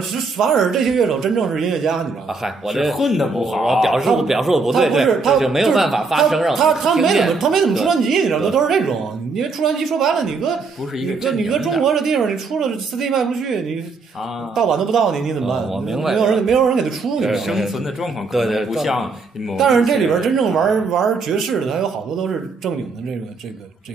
其实反而这些乐手真正是音乐家，你知道啊，吗？嗨，我这混的不好我表示我表示我不对，他不是他对这就没有办法发声让他他他没怎么他没怎么出专辑，你知道吗？都是这种。因为出专辑说白了，你搁不是一个你搁你搁中国这地方，你出了 CD 卖不出去，你啊，盗版都不到你，你怎么办？嗯我明白没有人没有人给他出，你知道吗？生存的状况可对对能不像。但是这里边真正玩玩爵士的，他有好多都是正经的这个这个这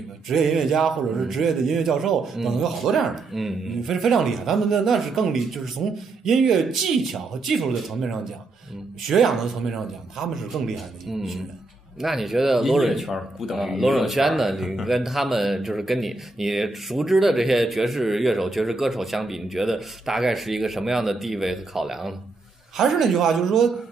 个职业音乐家，或者是职业的音乐教授等等，有好多这样的，嗯嗯非非常厉害。他们那那是更厉，就是从音乐技巧和技术的层面上讲，嗯学养的层面上讲，他们是更厉害的一群人。那你觉得罗永圈儿不等于啊罗永轩呢？你跟他们就是跟你你熟知的这些爵士乐手、爵士歌手相比，你觉得大概是一个什么样的地位和考量呢？还是那句话，就是说，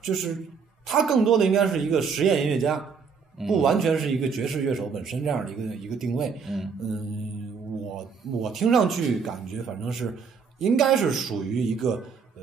就是他更多的应该是一个实验音乐家，不完全是一个爵士乐手本身这样的一个一个定位。嗯嗯，我我听上去感觉反正是应该是属于一个呃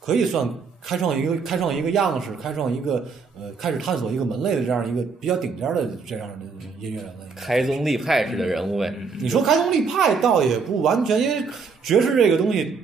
可以算开创一个开创一个样式，开创一个呃开始探索一个门类的这样一个比较顶尖的这样的音乐人了。开宗立派式的人物呗。你说开宗立派倒也不完全，因为爵士这个东西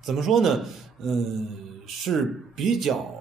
怎么说呢？嗯，是比较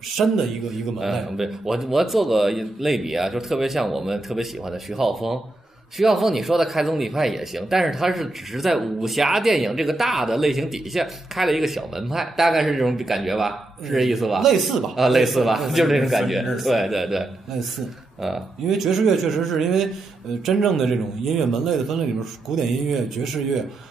深的一个一个门类。嗯，对，我我做个类比啊，就特别像我们特别喜欢的徐浩峰。徐浩峰，你说的开宗立派也行，但是他是只是在武侠电影这个大的类型底下开了一个小门派，大概是这种感觉吧？是这意思吧？类似吧？啊，类似吧？就是这种感觉。对对对，类似。啊，因为爵士乐确实是因为呃，真正的这种音乐门类的分类里面，古典音乐、爵士乐、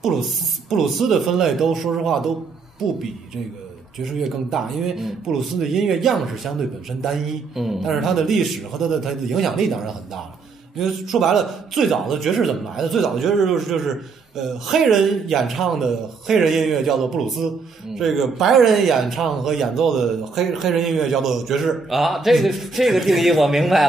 布鲁斯、布鲁斯的分类都说实话都不比这个爵士乐更大，因为布鲁斯的音乐样式相对本身单一，嗯，但是它的历史和它的它的影响力当然很大了。因为说白了，最早的爵士怎么来的？最早的爵士就是就是呃，黑人演唱的黑人音乐叫做布鲁斯，这个白人演唱和演奏的黑黑人音乐叫做爵士啊。这个这个定义我明白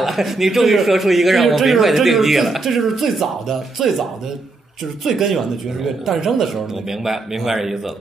了，你终于说出一个让我明白的定义了。这就是最早的最早的就是最根源的爵士乐诞生的时候。我明白明白这意思了，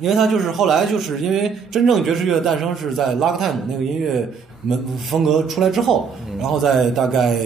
因为它就是后来就是因为真正爵士乐的诞生是在拉克泰姆那个音乐。门风格出来之后，然后在大概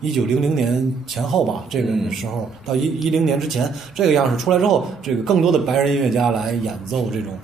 一九零零年前后吧，这个时候到一一零年之前，这个样式出来之后，这个更多的白人音乐家来演奏这种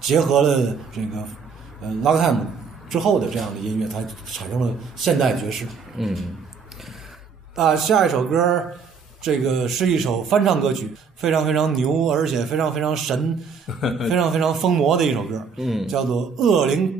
结合了这个呃拉克泰姆之后的这样的音乐，它产生了现代爵士。嗯，啊，下一首歌，这个是一首翻唱歌曲，非常非常牛，而且非常非常神，非常非常疯魔的一首歌，嗯，叫做《恶灵》。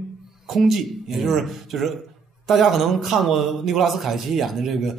空寂，也就是就是大家可能看过尼古拉斯凯奇演的这个《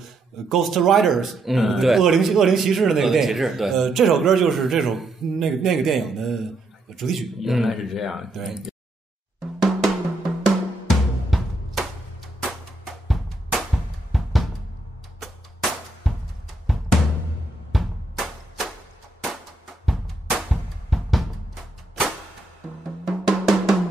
Ghost Riders》，嗯，对，恶灵恶灵骑士的那个电影，对，呃，这首歌就是这首那个那个电影的主题曲，原来是这样，对。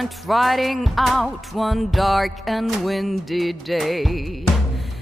Went riding out one dark and windy day.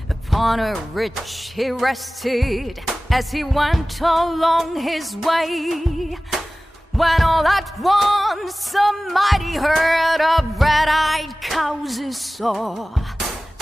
Upon a ridge he rested as he went along his way. When all at once a mighty herd of red-eyed cows he saw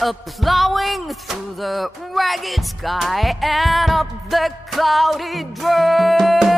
a plowing through the ragged sky and up the cloudy drain.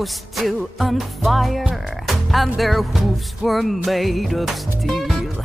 Was still on fire, and their hooves were made of steel.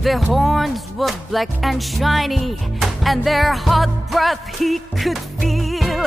Their horns were black and shiny, and their hot breath he could feel.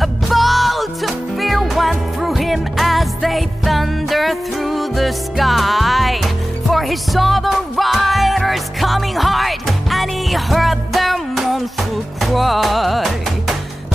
A bolt of fear went through him as they thundered through the sky. For he saw the riders coming hard, and he heard their mournful cry.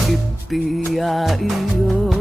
Yippee-yi-yo. Ah,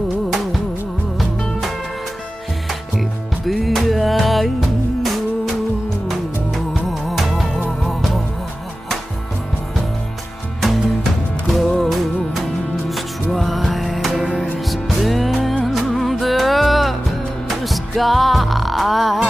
sky.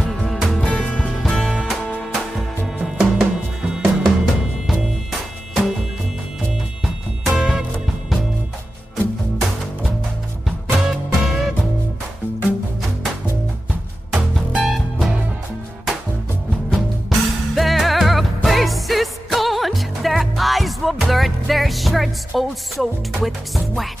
Blurred, their shirts all soaked with sweat.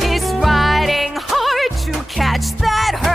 He's riding hard to catch that herd,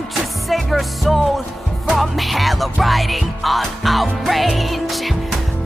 want to save your soul from hell riding on our range,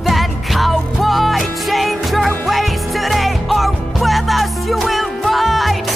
then cowboy, change your ways today, or with us you will ride.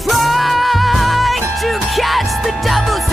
Trying to catch the devil's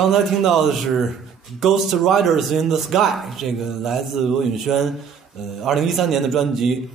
刚才听到的是《Ghost Riders in the Sky》，这个来自罗允轩，呃，二零一三年的专辑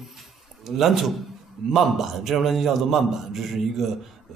《Lanto》慢版，这张专辑叫做慢版，这是一个呃，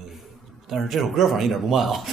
但是这首歌反正一点不慢啊。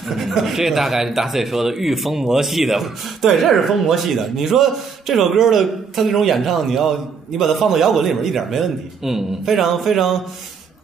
这大概是大 C 说的御风魔系的，对，这是风魔系的。你说这首歌的他那种演唱，你要你把它放到摇滚里面一点没问题，嗯，非常非常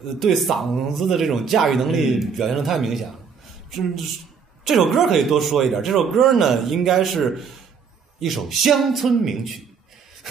呃对嗓子的这种驾驭能力表现的太明显了。这这这首歌可以多说一点，这首歌呢应该是一首乡村名曲。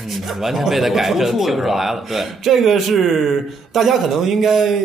嗯，完全被他改成 听不出来了。对，这个是大家可能应该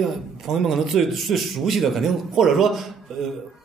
朋友们可能最最熟悉的，肯定或者说呃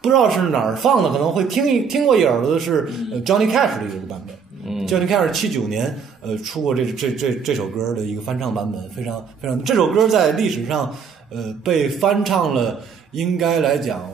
不知道是哪儿放的，可能会听一听过一耳朵的是呃 Johnny Cash 的一个版本。嗯，Johnny Cash 七九年呃出过这这这这首歌的一个翻唱版本，非常非常。这首歌在历史上呃被翻唱了，应该来讲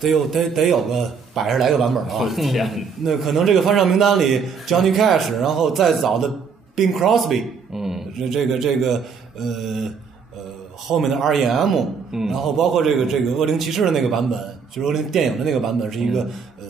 得有得得有个百十来个版本了啊。天，那可能这个翻唱名单里，Johnny Cash，然后再早的 Bing Crosby，嗯。这这个这个呃呃后面的 R.E.M，嗯。然后包括这个这个恶灵骑士的那个版本，就是恶灵电影的那个版本，是一个、呃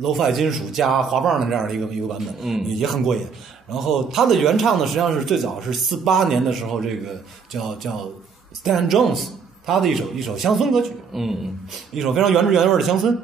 low-fi 金属加滑棒的这样的一个一个版本，嗯。也也很过瘾。然后他的原唱呢，实际上是最早是四八年的时候，这个叫叫 Stan Jones，他的一首一首乡村歌曲，嗯一首非常原汁原味的乡村。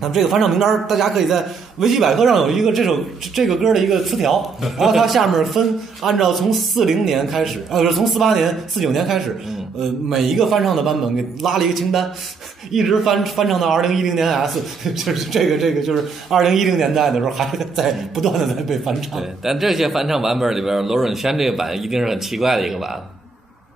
那么这个翻唱名单，大家可以在维基百科上有一个这首这这个歌的一个词条，然后它下面分按照从四零年开始，呃，从四八年、四九年开始，呃，每一个翻唱的版本给拉了一个清单，一直翻翻唱到二零一零年 S，就是这个这个就是二零一零年代的时候还在不断的在被翻唱，对，但这些翻唱版本里边，罗润轩这个版一定是很奇怪的一个版。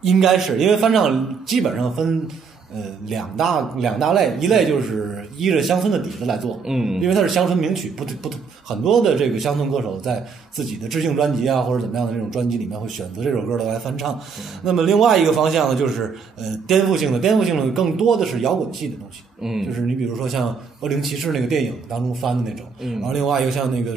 应该是因为翻唱基本上分呃两大两大类，一类就是依着乡村的底子来做，嗯因为它是乡村名曲，不不很多的这个乡村歌手在自己的致敬专辑啊或者怎么样的这种专辑里面会选择这首歌来翻唱。那么另外一个方向呢，就是呃颠覆性的，颠覆性的更多的是摇滚系的东西。嗯就是你比如说像《恶灵骑士》那个电影当中翻的那种，嗯然后另外一个像那个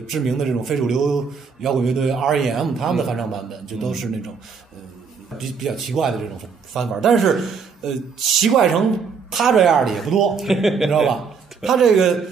知名的这种非主流摇滚乐队 R.E.M. 他们的翻唱版本，就都是那种呃比比较奇怪的这种翻法，但是呃奇怪成他这样的也不多，你知道吧？他这个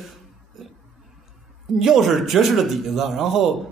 又是爵士的底子，然后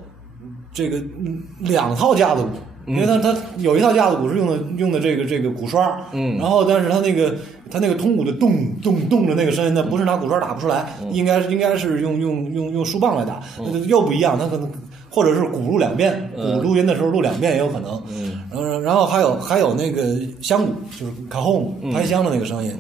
这个嗯两套架子鼓。因为他他有一套架子鼓是用的用的这个这个鼓刷，嗯然后但是他那个他那个通鼓的咚咚咚的那个声音，那不是拿鼓刷打不出来，应该应该是用用用用竖棒来打，又不一样，他可能或者是鼓录两遍，鼓嗯录音的时候录两遍也有可能，嗯。然后然后还有还有那个香鼓，就是卡轰嗯。拍箱的那个声音，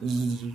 嗯。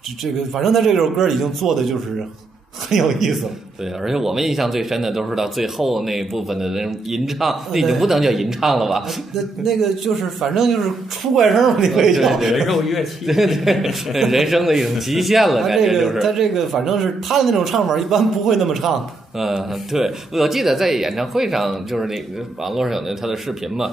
这这个反正他这首歌已经做的就是很有意思。对，而且我们印象最深的都是到最后那部分的那种吟唱，那已经不能叫吟唱了吧？那那个就是反正就是出怪声嘛，那可以叫。对人肉乐器，对对人生的一种极限了，他感觉就是。这个他这个反正是他的那种唱法，一般不会那么唱。嗯，对，我记得在演唱会上，就是那个网络上有那他的视频嘛，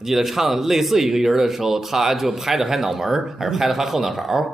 我记得唱类似一个音儿的时候，他就拍了拍脑门儿，还是拍了拍后脑勺儿。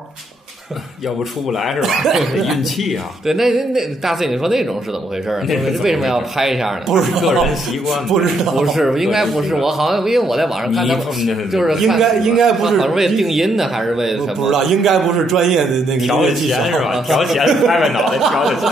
要不出不来是吧？得运气啊，对，那那那大 C，你说那种是怎么回事儿？那为什么要拍一下呢？不是个人习惯不知道不是，应该不是。我好像因为我在网上看他们，就是应该应该不是为了定音呢，还是为了什么？不不知道，应该不是专业的那个调音乐技巧钱是吧？调弦拍拍脑袋调的钱，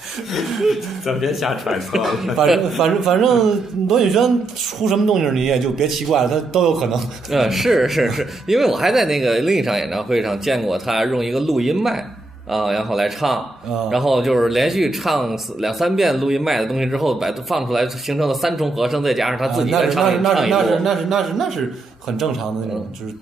咱别瞎揣测了。反正反正反正罗宇轩出什么动静你也就别奇怪了，他都有可能。嗯，是是是，因为我还在那个另一场演唱会上见过他用一个录音麦啊，然后来唱，啊然后就是连续唱四两三遍录音麦的东西之后，把它放出来，形成了三重和声，再加上他自己啊那是再唱。那是那是那是那是很正常的那种，就是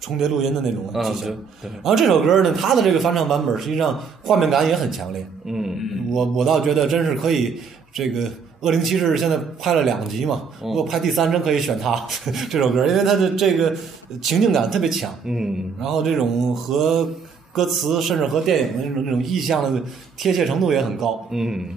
重叠录音的那种嗯技巧。对对然后这首歌呢，它的这个翻唱版本实际上画面感也很强烈。嗯我我倒觉得真是可以，这个《恶灵骑士》现在拍了两集嘛，嗯如果拍第三真可以选它 这首歌，因为它的这个情境感特别强，嗯，然后这种和歌词甚至和电影的那种那种意象的贴切程度也很高。嗯，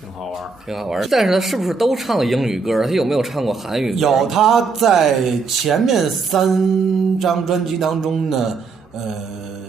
挺好玩儿。挺好玩儿。但是他是不是都唱了英语歌？他有没有唱过韩语歌？有他在前面三张专辑当中呢，呃，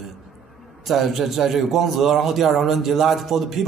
在在在这个光泽，然后第二张专辑《Light for the People》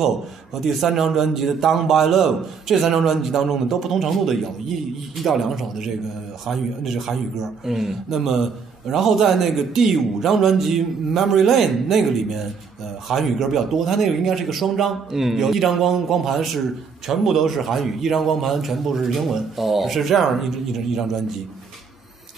和第三张专辑的《Down by Love》这三张专辑当中呢，都不同程度的有一一一到两首的这个韩语，那是韩语歌。嗯那么，然后在那个第五张专辑《Memory Lane》那个里面，呃，韩语歌比较多。它那个应该是一个双张，嗯有一张光光盘是全部都是韩语，一张光盘全部是英文，哦是这样一一张一张专辑。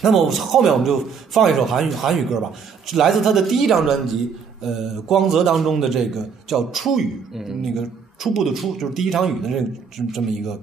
那么后面我们就放一首韩语韩语歌吧，来自他的第一张专辑，呃，光泽当中的这个叫《初雨》，嗯那个初步的初就是第一场雨的这这这么一个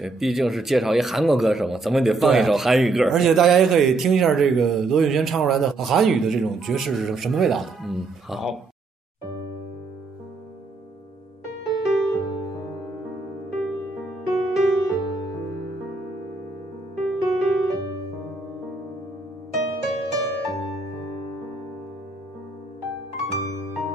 对，毕竟是介绍一韩国歌手嘛，怎么也得放一首韩语歌。而且大家也可以听一下这个罗永轩唱出来的韩语的这种爵士是什么味道的。嗯，好。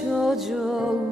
çocuğum.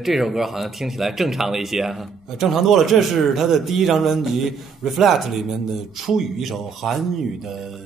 这首歌好像听起来正常了一些哈。呃，正常多了。这是他的第一张专辑《Reflect》里面的《初语》，一首韩语的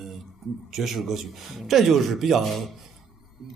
爵士歌曲。这就是比较，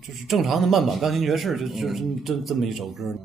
就是正常的慢板钢琴爵士，就就是这这么一首歌。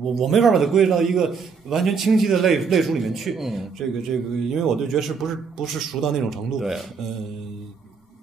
我我没法把它归到一个完全清晰的类类属里面去。嗯，这个这个，因为我对爵士不是不是熟到那种程度。对，嗯，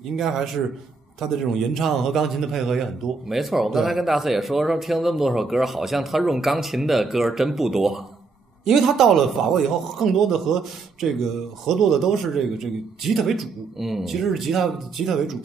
应该还是他的这种吟唱和钢琴的配合也很多。没错。我刚才跟大四也说说，听这么多首歌，好像他用钢琴的歌真不多。因为他到了法国以后，更多的和这个合作的都是这个这个吉他为主，嗯其实是吉他吉他为主。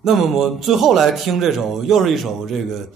那么我最后来听这首，又是一首这个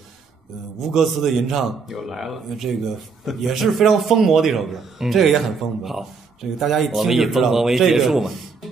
呃无歌词的吟唱，又来了，呃这个也是非常疯魔的一首歌，这个也很疯魔。嗯好，这个大家一我们以听就知道疯魔这个。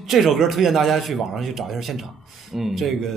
这首歌推荐大家去网上去找一下现场，嗯，这个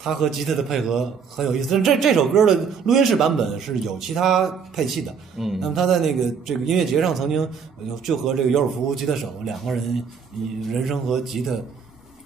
他和吉他的配合很有意思。这这首歌的录音室版本是有其他配器的，嗯那么他在那个这个音乐节上曾经就就和这个尤尔夫吉他手两个人以人声和吉他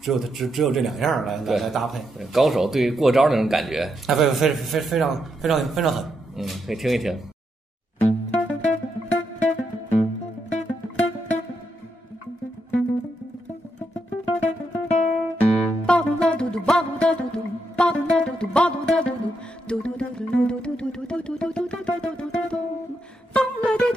只有他只只有这两样来来来搭配，对高手对过招那种感觉，哎，非非非非常非常非常狠。嗯，可以听一听。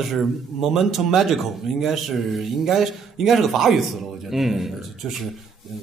的是 “momentum magical”，应该是应该应该是个法语词了，我觉得，嗯，就是呃，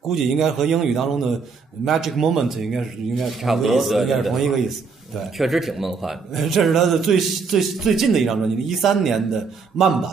估计应该和英语当中的 “magic moment” 应该是应该差不多，应该是同一个意思。对，确实挺梦幻的。这是他的最最最近的一张专辑，一三年的慢版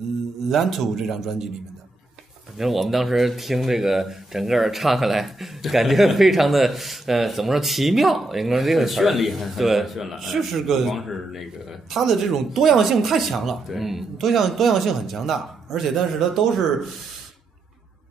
《Lento》这张专辑里面的。反正我们当时听这个整个唱下来，感觉非常的 呃，怎么说奇妙？应该这个绚丽，对，绚烂，就是个光是那个它的这种多样性太强了，对，多样多样性很强大，而且但是它都是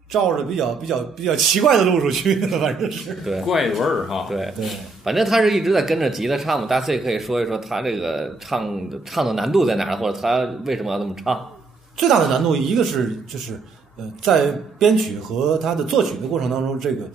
照着比较比较比较奇怪的路数去的，反正是对怪味儿哈，对对，反正他是一直在跟着吉他唱嘛。大 C 可以说一说他这个唱唱的难度在哪儿，或者他为什么要这么唱？最大的难度一个是就是。呃，在编曲和他的作曲的过程当中，这个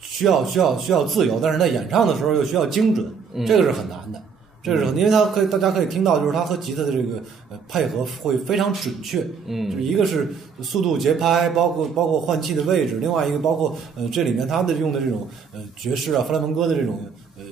需要需要需要自由，但是在演唱的时候又需要精准，这个是很难的。这个是因为他可以大家可以听到，就是他和吉他的这个呃配合会非常准确。嗯，就是一个是速度节拍，包括包括换气的位置，另外一个包括呃这里面他的用的这种呃爵士啊、弗兰门戈的这种呃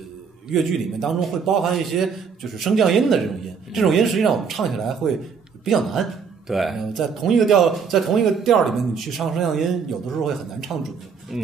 乐句里面当中会包含一些就是升降音的这种音，这种音实际上我们唱起来会比较难。对，呃，在同一个调，在同一个调里面，你去唱升降音，有的时候会很难唱准。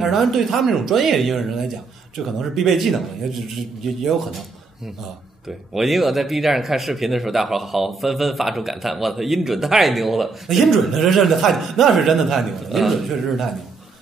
但是，当然对他们这种专业音乐人来讲，这可能是必备技能了，也只是也也有可能。嗯啊，对我因为我在 B 站上看视频的时候，大伙儿好纷纷发出感叹：“我操，音准太牛了！”那音准那是真的太，那是真的太牛了，音准确实是太牛。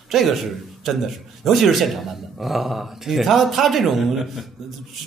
这个是真的是，尤其是现场版本啊，他他这种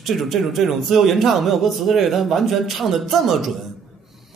这种这种这种自由吟唱没有歌词的这个，他完全唱的这么准。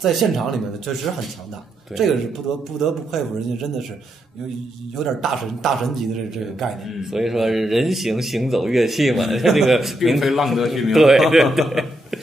在现场里面呢，确实很强大。对这个是不得不得不佩服人家，真的是有有点大神大神级的这这个概念。嗯，所以说人形行走乐器嘛，这个 并非浪得虚名。对对对。对，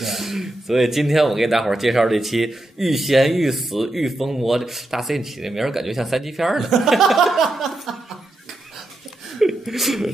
所以今天我给大伙儿介绍这期《欲仙欲死欲疯魔》，大 C 你起这名儿感觉像三级片儿呢。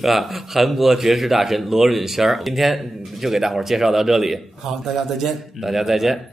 啊，韩国爵士大神罗允轩儿，今天就给大伙儿介绍到这里，好，大家再见。大家再见。